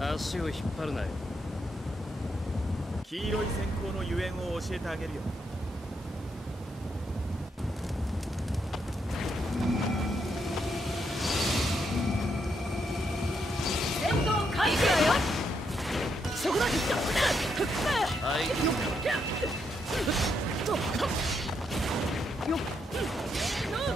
足を引っ張るなよ。黄色い閃光のゆえんを教えてあげるよ。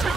こ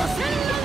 Yeah.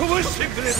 飛ばしてくれる。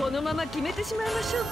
このまま決めてしまいましょうか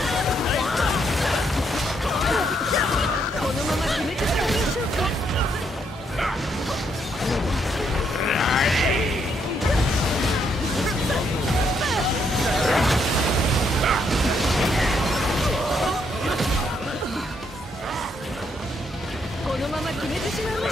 このまま決めてしまう。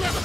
Yeah!